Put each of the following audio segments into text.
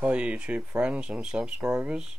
Hi YouTube friends and subscribers.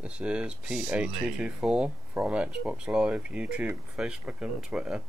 This is pete8224 from Xbox Live, YouTube, Facebook and Twitter.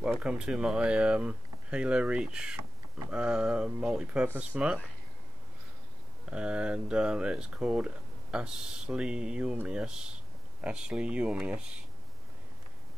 Welcome to my um, Halo Reach uh, multi-purpose map and um, it's called Asliumious. Asliumious.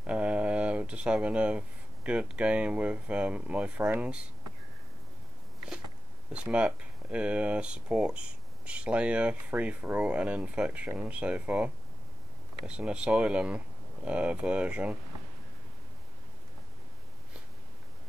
Uh, just having a good game with um, my friends. This map uh, supports Slayer, Free For All, and Infection so far. It's an Asylum uh, version.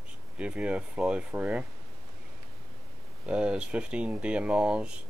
Just give you a fly through. There's 15 DMRs,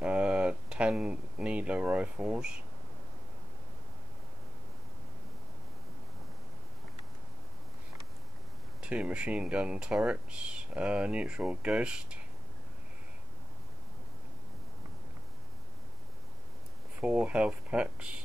uh, 10 needler rifles. Two machine gun turrets, uh, neutral ghost, four health packs.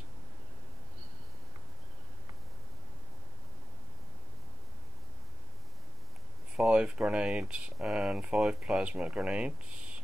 Five grenades and five plasma grenades.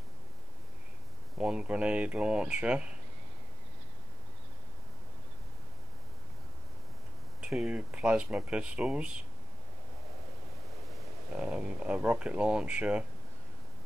One grenade launcher. Two plasma pistols. Um, a rocket launcher.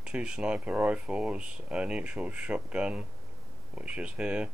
Two sniper rifles. A neutral shotgun, which is here.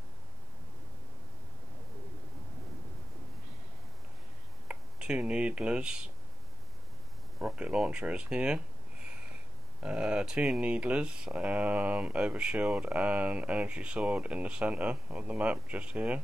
Two needlers. Rocket launcher is here. Uh, two needlers, um, overshield and energy sword in the center of the map, just here.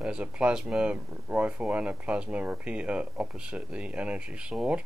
There's a plasma rifle and a plasma repeater opposite the energy sword.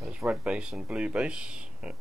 There's red base and blue base. but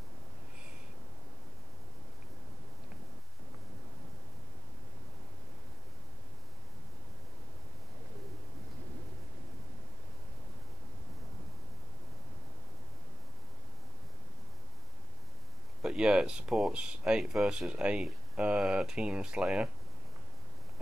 it supports 8 versus 8 uh, Team Slayer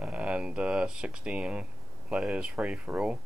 and uh, 16 players free for all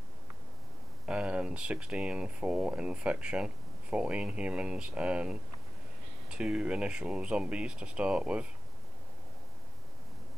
and 16 for infection, 14 humans and 2 initial zombies to start with.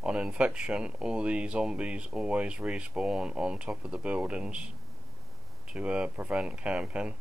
On infection, all the zombies always respawn on top of the buildings to uh, prevent camping.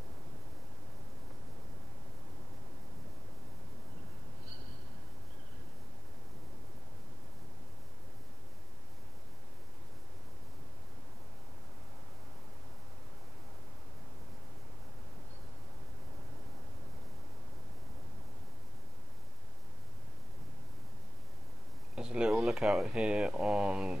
A little lookout here on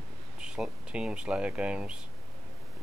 Team Slayer games.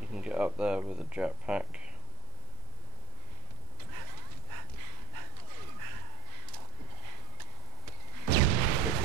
You can get up there with a jetpack.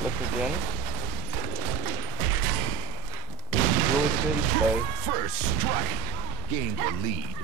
Look again. First strike. Gain the lead.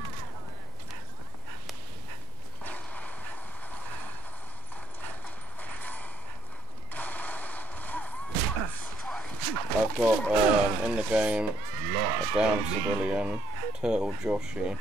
I've got um, in the game a down civilian, Turtle Joshie,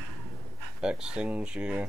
Extingu,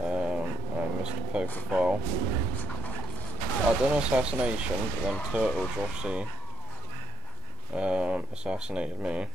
um, and Mr. Pokephile. I done assassination, but then Turtle Joshie um, assassinated me.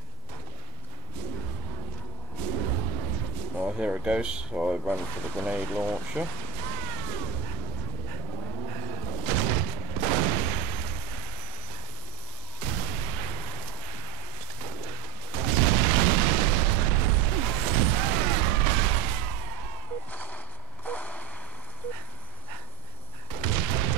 Well, I hear a ghost, so I run for the grenade launcher.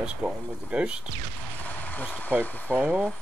Almost got him with the ghost. Mr. Pokephile.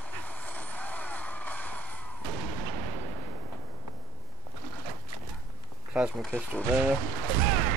Plasma pistol there.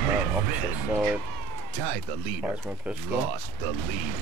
Uh, opposite side. Tied the leader. Plasma pistol. Lost the lead.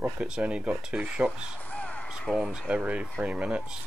Rocket's only got two shots. Spawns every three minutes.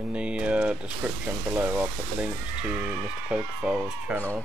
In the uh, description below, I'll put links to Mr. Pokephile's channel,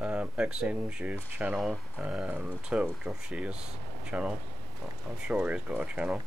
um, Xinju's channel, and Turtle Joshie's channel. I'm sure he's got a channel.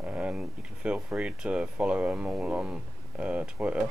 And you can feel free to follow them all on uh, Twitter.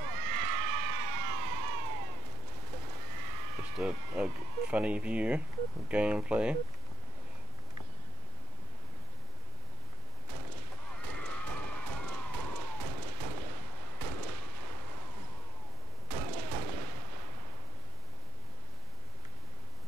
Just a, a funny view of gameplay.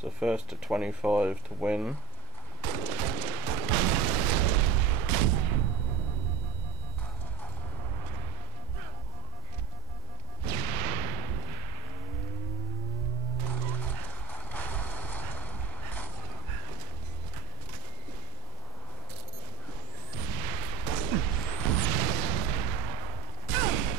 So first to 25 to win.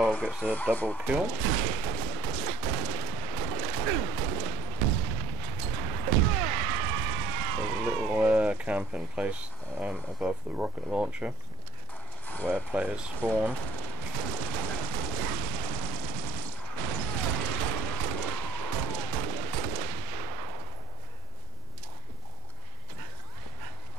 Pokephile gets a double kill. There's a little uh, camping place um, above the rocket launcher where players spawn.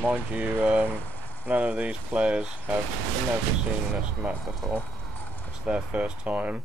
Mind you, um, none of these players have never seen this map before. It's their first time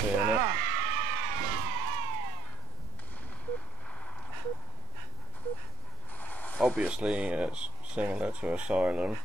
seeing it. Obviously, it's similar to Asylum.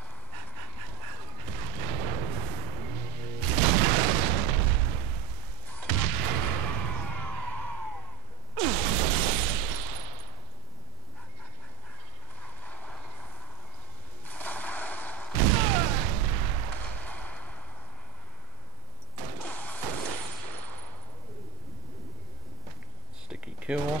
Sticky kill.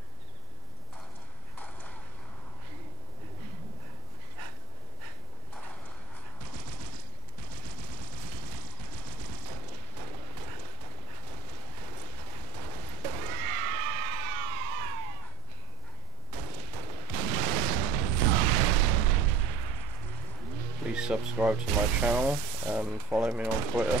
Please subscribe to my channel and follow me on Twitter.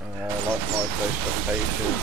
Uh, like my Facebook pages.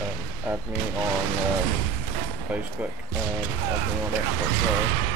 Um, add me on um, Facebook and add me on Xbox